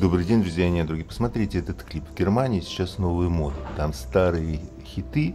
Добрый день, друзья и недруги. Посмотрите этот клип. В Германии сейчас новый мод. Там старые хиты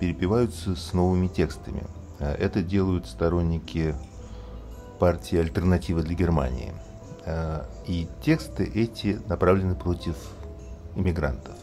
перепеваются с новыми текстами. А, это делают сторонники партии «Альтернатива для Германии». А, и тексты эти направлены против иммигрантов,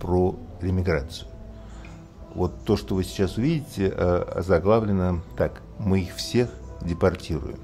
про ремиграцию. Вот то, что вы сейчас увидите, а, заглавлено так «Мы их всех депортируем».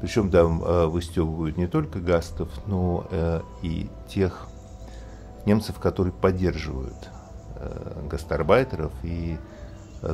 Причем там э, выстегивают не только гастов, но э, и тех немцев, которые поддерживают э, гастарбайтеров и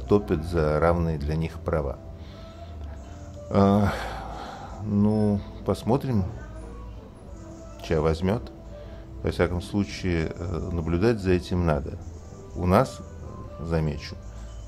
топят за равные для них права. Ну, посмотрим, чья возьмет. Во всяком случае, наблюдать за этим надо. У нас, замечу,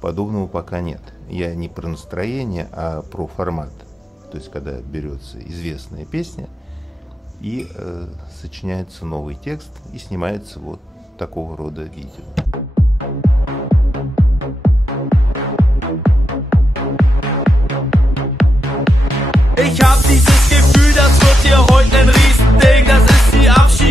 подобного пока нет. Я не про настроение, а про формат – то есть когда берется известная песня и э, сочиняется новый текст и снимается вот такого рода видео.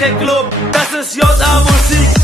der Club, das ist JA Musik.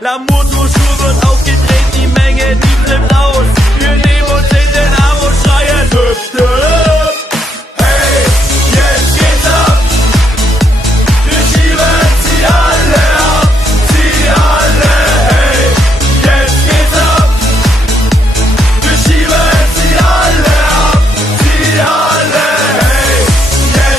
là muốn đua xua vượt